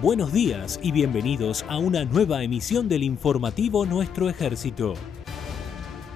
Buenos días y bienvenidos a una nueva emisión del informativo Nuestro Ejército.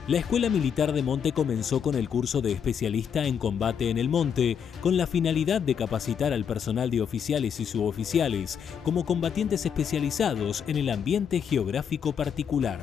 La Escuela Militar de Monte comenzó con el curso de especialista en combate en el monte, con la finalidad de capacitar al personal de oficiales y suboficiales como combatientes especializados en el ambiente geográfico particular.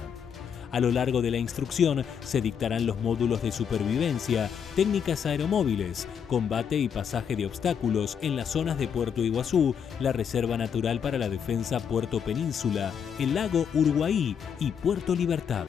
A lo largo de la instrucción se dictarán los módulos de supervivencia, técnicas aeromóviles, combate y pasaje de obstáculos en las zonas de Puerto Iguazú, la Reserva Natural para la Defensa Puerto Península, el lago Uruguay y Puerto Libertad.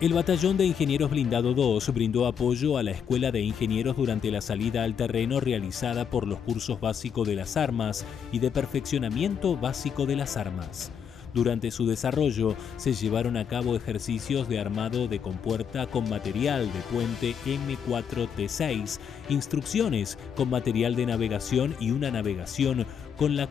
El Batallón de Ingenieros Blindado 2 brindó apoyo a la Escuela de Ingenieros durante la salida al terreno realizada por los cursos básicos de las armas y de perfeccionamiento básico de las armas. Durante su desarrollo se llevaron a cabo ejercicios de armado de compuerta con material de puente M4T6, instrucciones con material de navegación y una navegación con la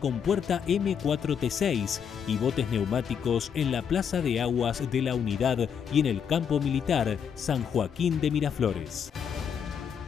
compuerta M4T6 y botes neumáticos en la Plaza de Aguas de la Unidad y en el Campo Militar San Joaquín de Miraflores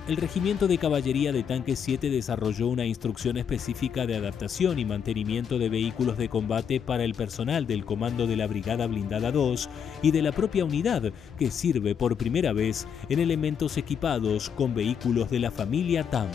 el Regimiento de Caballería de Tanque 7 desarrolló una instrucción específica de adaptación y mantenimiento de vehículos de combate para el personal del Comando de la Brigada Blindada 2 y de la propia unidad, que sirve por primera vez en elementos equipados con vehículos de la familia TAM.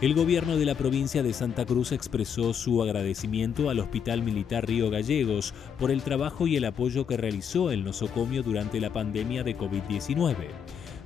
El gobierno de la provincia de Santa Cruz expresó su agradecimiento al Hospital Militar Río Gallegos por el trabajo y el apoyo que realizó el nosocomio durante la pandemia de COVID-19.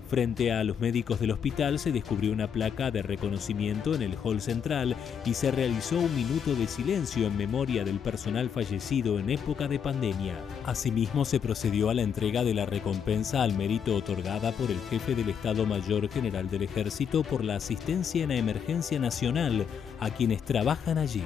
Frente a los médicos del hospital se descubrió una placa de reconocimiento en el hall central y se realizó un minuto de silencio en memoria del personal fallecido en época de pandemia. Asimismo se procedió a la entrega de la recompensa al mérito otorgada por el jefe del Estado Mayor General del Ejército por la asistencia en la emergencia nacional a quienes trabajan allí.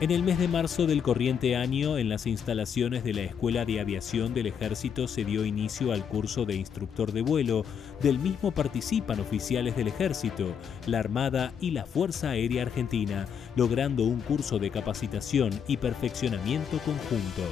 En el mes de marzo del corriente año, en las instalaciones de la Escuela de Aviación del Ejército se dio inicio al curso de instructor de vuelo. Del mismo participan oficiales del Ejército, la Armada y la Fuerza Aérea Argentina, logrando un curso de capacitación y perfeccionamiento conjunto.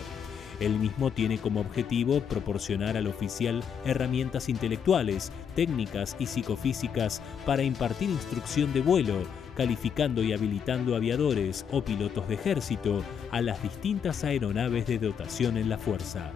El mismo tiene como objetivo proporcionar al oficial herramientas intelectuales, técnicas y psicofísicas para impartir instrucción de vuelo, calificando y habilitando aviadores o pilotos de ejército a las distintas aeronaves de dotación en la fuerza.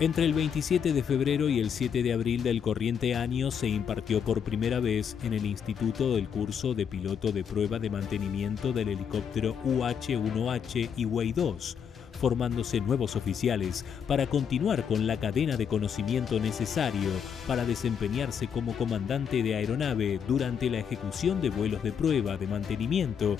Entre el 27 de febrero y el 7 de abril del corriente año se impartió por primera vez en el Instituto del curso de piloto de prueba de mantenimiento del helicóptero UH-1H y WAY 2 formándose nuevos oficiales para continuar con la cadena de conocimiento necesario para desempeñarse como comandante de aeronave durante la ejecución de vuelos de prueba de mantenimiento,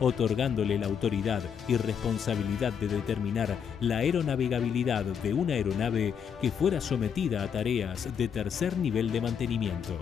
otorgándole la autoridad y responsabilidad de determinar la aeronavegabilidad de una aeronave que fuera sometida a tareas de tercer nivel de mantenimiento.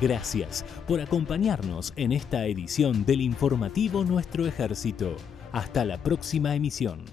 Gracias por acompañarnos en esta edición del informativo Nuestro Ejército. Hasta la próxima emisión.